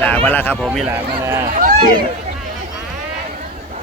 หลามาแล้วครับผมมีหลามาแล้วเห็น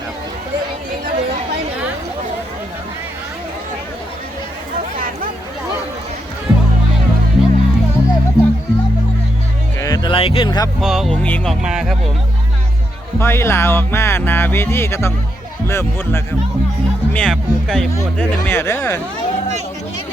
ครับเกิดอะไรขึ้นครับ พอองค์อิงออกมาครับผมพออีหลาออกมานาเวทีก็ต้องเริ่มวุ่นแล้วครับ แม่ปูไก่โพดเด้อแต่แม่เด้อ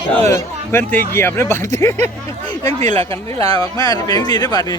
เออเพื่อนตีเหยียบได้บัดยังสีหละกันอีหลาออกมาที่เป็นจังสีได้บัดนี่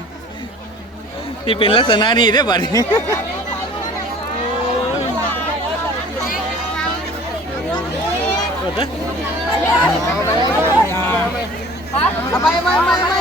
ที่เป็นลักษณะนี้ได้บัดนี่กดนะ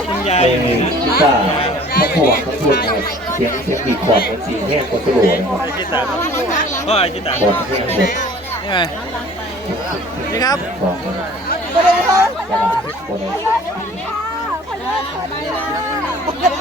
คุณยายเพลงกีตาร์พระพวกพระพุทธนะครับเสียงเสียงดีคอร์ดเหมือนสีแห้งกว่าสโลว์นะครับอาจิตาก็อาจิตาคอร์ดแห้งหมดนี่ไงนี่ครับสองกระดา ษก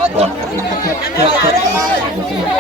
ดกดแค่แค่แค่กดสโล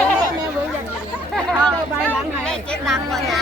ว์เจ็บหลังก่อนนะ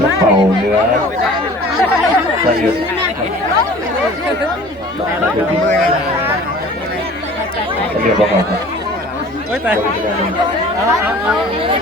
กระเป๋าเนื้อสยุดลองมาดูที่เรียกว่าไงครับโอ้ยตายบริการเอาเอาเอา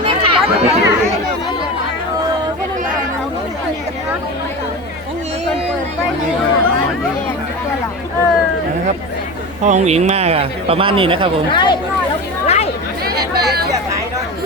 ไม่ขาดไม่ติดเลย นะครับพ่อองอิงมากอะประมาณนี้นะครับผม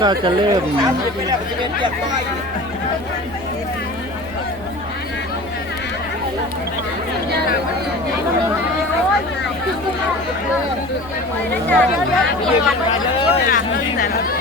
ก็จะเริ่ม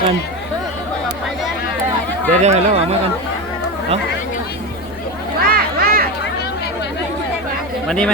มันเดี๋ยวเดี๋ยวแล้วออกมากัน เอาว่าว่า มานี่ไหม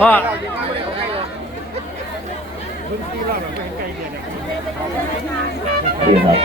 พ่อดีครับ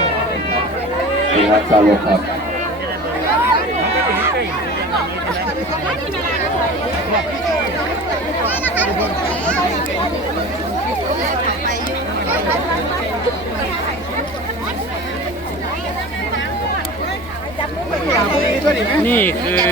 ดีครับซาโลครับไนี่คือ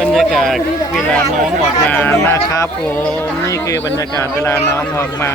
บรรยากาศเวลาน้องออกมานะครับผมนี่คือบรรยากาศเวลาน้องออกมา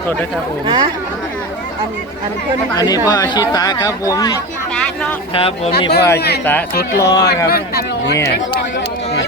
โทษนะครับผมอันเพื่อนอันนี้พ่ออาชิตะครับผมจิตาเนาะครับผมนี่พ่ออาชิตะสุดรอครับเนี่ย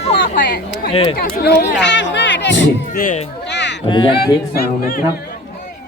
พ่อข่อยเออลุงข้างมาได้เด้จ้าอนุญาตเทคซาวน์นะครับ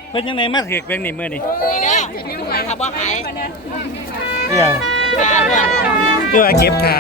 เพิ่นยังไงมาถือเป็นนี่มื้อนี่นี่เด้อพี่ข่อยขับบ่หายเนี่ยจ้าด้วย คือว่าเก็บขา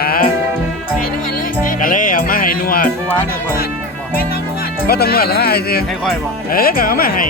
ไปด้วยเลยก็เลยเอามาให้นวดวานเนี่ยคนไม่ต้องนวดก็ต้องนวดให้สิให้ค่อยบอกเออก็เอามาให้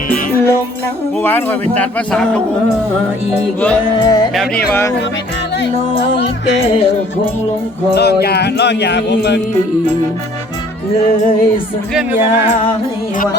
ลมหนาวเมื่อวานคอยไปจัดมาสามกระปุกอีกแล้วแบบนี้วะไม่เอาเลยน้องแก้วคงลงคอยลอกยาลอกยาผมเบิ่งเคยสัญญาให้ไว้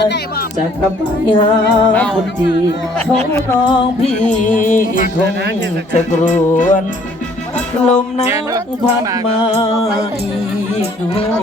จะกลับไปหาคนที่ของน้องพี่คงจะกรวน ลมหนาวพัดมาอีกดวง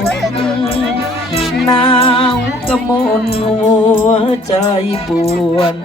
หนาวกระมนหัวใจปวน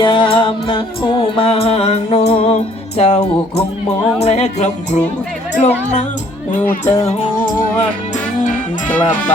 ยามหนาวมาห่างน้องเจ้าคงมองและคลำครวญลมหนาวจะหวนกลับไป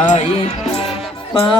ฟ้า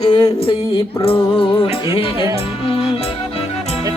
เอ้ยโปรดเห็น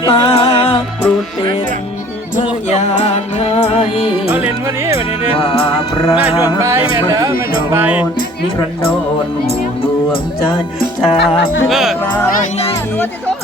ฟ้าโปรดเป็น พยานให้เขาเล่นวันนี้วันนี้ดิความรัแม่กดวงใบแม่เด้อแม่ดวงใบนิรันดรห่วงดวงใจจากเมื่อไกล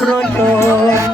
รโดน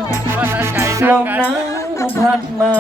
ลมหนาวพัดมา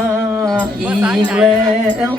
อีกแล้ว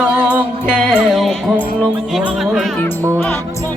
น้องแก้วคงลงคอยหมดมุก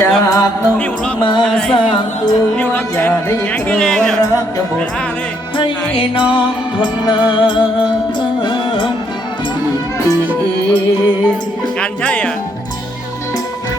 จากน้องมาสร้างตัวอย่าได้กลัวรักจะหมด น้องทนน้ำอีกการใช่อะ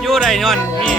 อยู่ไรนอนนี่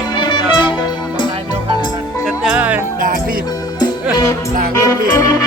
จะเจอดากรีบดากรีบรีบ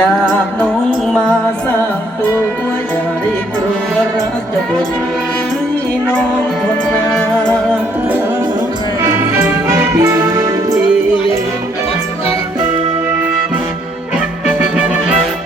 จากน้องมาสร้างตัวอย่าได้กลัวรักจะบ่นให้น้องทนนานปี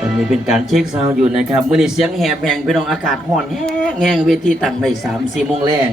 ตอนนี้เป็นการเช็คซาวด์อยู่นะครับมื่อนี้เสียงแหบแหงไปน้องอากาศห่อนแห้งแห้งเวทีตั้งได้สามสี่โมงแรง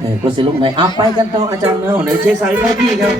เออก็สิลุกไหนเอาไปกันต่ออาจารย์เนาะไหนเช็คซาวด์ให้พี่ครับ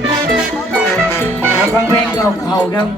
ฟังเพลงเก่าๆครับ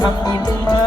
ทำยิ้มมา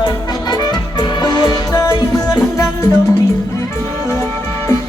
ดวงใจเหมือนดังดวงดินเชื่อ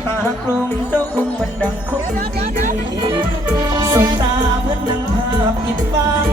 ตากลมเจ้าคงมันดังคงดีสบตาเหมือนดังภาพอิดบ้าง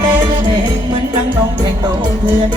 เอ็นเองเหมือนดังน้องแข่งโตเพื่อน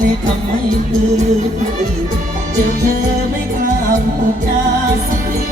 ไม่ทำให้ตื่นเจอเธอไม่กล้าพูดจาสักที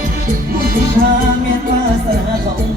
พูดถึงทางเมียนมาสนาของ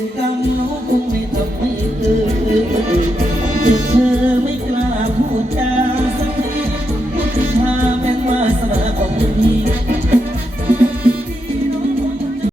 ตกรรมน้องคงไม่ทำ